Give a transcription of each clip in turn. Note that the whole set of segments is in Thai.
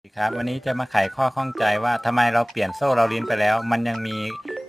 สวัสดีครับวันนี้จะมาไขข้อข้องใจว่าทำไมเราเปลี่ยนโซ่เราลิ้นไปแล้ว มันยังมี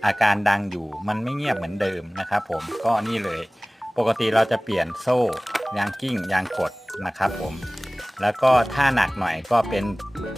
อาการดังอยู่ มันไม่เงียบเหมือนเดิมนะครับผมก็นี่เลย ปกติเราจะเปลี่ยนโซ่ยางกิ้งยางกดนะครับผมแล้วก็ถ้าหนักหน่อยก็เป็น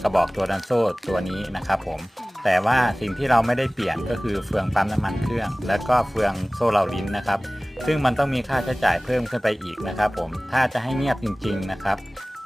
กระบอกตัวดันโซ่ตัวนี้นะครับผมแต่ว่าสิ่งที่เราไม่ได้เปลี่ยนก็คือเฟืองปั๊มน้ำมันเครื่อง แล้วก็เฟืองโซ่เราลิ้นนะครับ ซึ่งมันต้องมีค่าใช้จ่ายเพิ่มขึ้นไปอีกนะครับผมถ้าจะให้เงียบจริง ๆนะครับ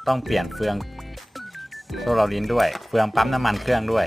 ต้องเปลี่ยนเฟือง โซลารินด้วย เฟืองปั๊มน้ำมันเครื่องด้วย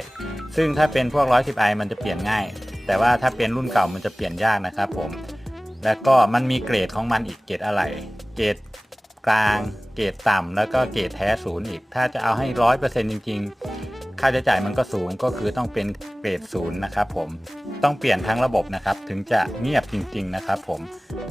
ซึ่งถ้าเป็นพวก 110i มันจะเปลี่ยนง่าย แต่ว่าถ้าเป็นรุ่นเก่ามันจะเปลี่ยนยากนะครับผม แล้วก็มันมีเกรดของมันอีกเกรดอะไร เกรดกลาง เกรดต่ำแล้วก็เกรดแท้ศูนย์อีก ถ้าจะเอาให้ร้อยเปอร์เซ็นต์จริง ๆ ค่าใช้จ่ายมันก็สูงก็คือต้องเป็นเกรดศูนย์นะครับผมต้องเปลี่ยนทั้งระบบนะครับ ถึงจะเงียบจริง ๆ นะครับผม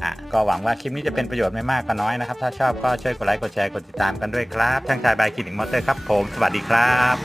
อะก็หวังว่าคลิปนี้จะเป็นประโยชน์ไม่มากก็น้อยนะครับ ถ้าชอบก็ช่วยกดไลค์กดแชร์กดติดตามกันด้วยครับช่างชายบายคลินิกมอเตอร์ครับผม สวัสดีครับ